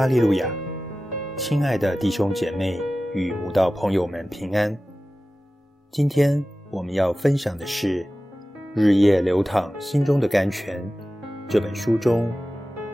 哈利路亚！亲爱的弟兄姐妹与慕道朋友们平安。今天我们要分享的是《日夜流淌心中的甘泉》这本书中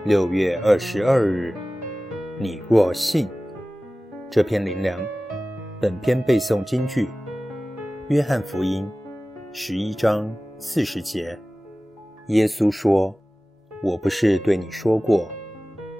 六月二十二日“你若信”这篇灵粮。本篇背诵金句：约翰福音十一章四十节。耶稣说：“我不是对你说过？”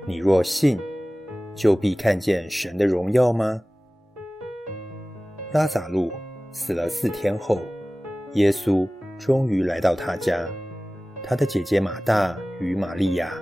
你若信，就必看见神的荣耀吗？拉撒路死了四天后，耶稣终于来到他家。他的姐姐马大与玛利亚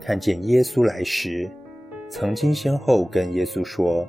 看见耶稣来时，曾经先后跟耶稣说：“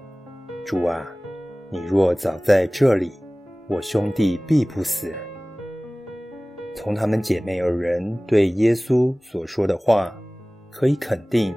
主啊，你若早在这里，我兄弟必不死。”从她们姐妹二人对耶稣所说的话，可以肯定。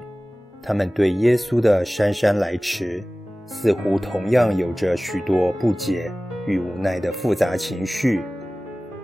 他们对耶稣的姗姗来迟，似乎同样有着许多不解与无奈的复杂情绪。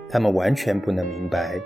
他们完全不能明白，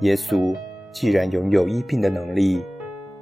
耶稣既然拥有医病的能力，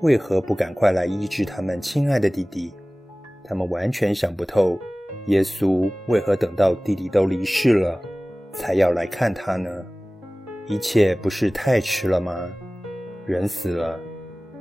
为何不赶快来医治他们亲爱的弟弟？他们完全想不透，耶稣为何等到弟弟都离世了，才要来看他呢？一切不是太迟了吗？人死了，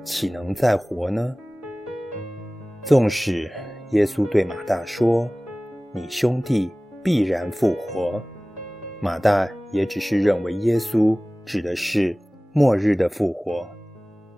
岂能再活呢？纵使耶稣对马大说：“你兄弟必然复活。”马大也只是认为耶稣指的是末日的复活，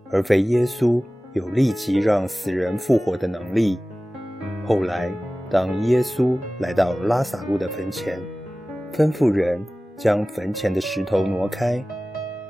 而非耶稣有立即让死人复活的能力。后来，当耶稣来到拉萨路的坟前，吩咐人将坟前的石头挪开，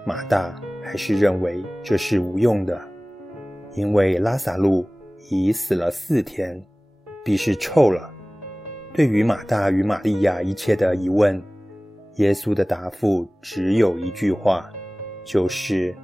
马大还是认为这是无用的，因为拉萨路。已死了四天，必是臭了。对于马大与玛利亚一切的疑问，耶稣的答复只有一句话，就是：“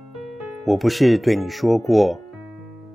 我不是对你说过，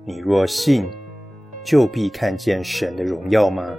你若信，就必看见神的荣耀吗？”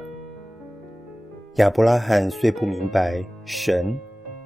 亚伯拉罕虽不明白神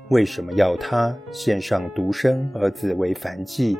为什么要他献上独生儿子为燔祭，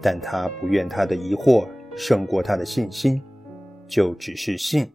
但他不愿他的疑惑。胜过他的信心，就只是信，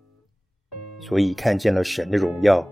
所以看见了神的荣耀。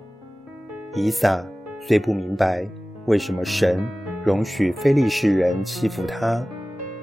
以撒虽不明白为什么神容许非利士人欺负他，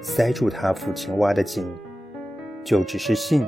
塞住他父亲挖的井，就只是信，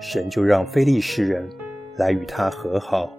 神就让非利士人来与他和好。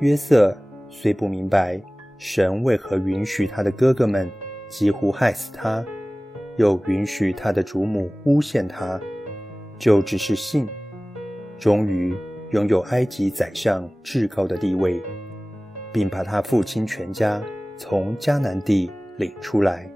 约瑟虽不明白神为何允许他的哥哥们几乎害死他。又允许他的主母诬陷他，就只是信，终于拥有埃及宰相至高的地位，并把他父亲全家从迦南地领出来。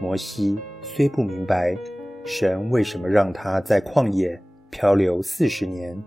摩西虽不明白神为什么让他在旷野漂流四十年，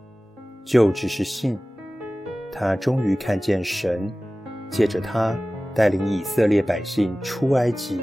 就只是信，他终于看见神借着他带领以色列百姓出埃及。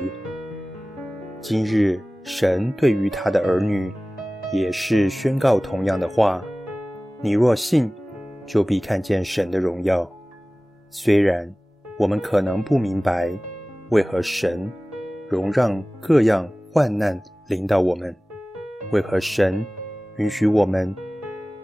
今日神对于他的儿女，也是宣告同样的话：你若信，就必看见神的荣耀。虽然我们可能不明白为何神容让各样患难临到我们，为何神允许我们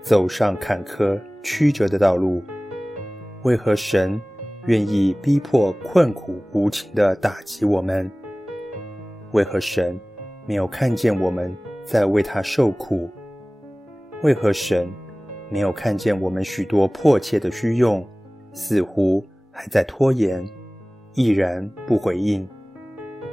走上坎坷曲折的道路，为何神愿意逼迫困苦无情地打击我们。为何神没有看见我们在为他受苦？为何神没有看见我们许多迫切的需用，似乎还在拖延，毅然不回应？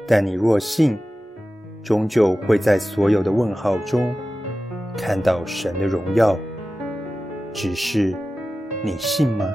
但你若信，终究会在所有的问号中看到神的荣耀。只是你信吗？